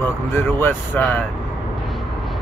Welcome to the west side.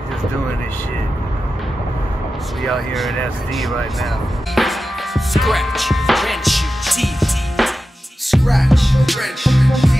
Just doing this shit. We out here at SD right now. Scratch, wrench, teeth. Scratch, wrench.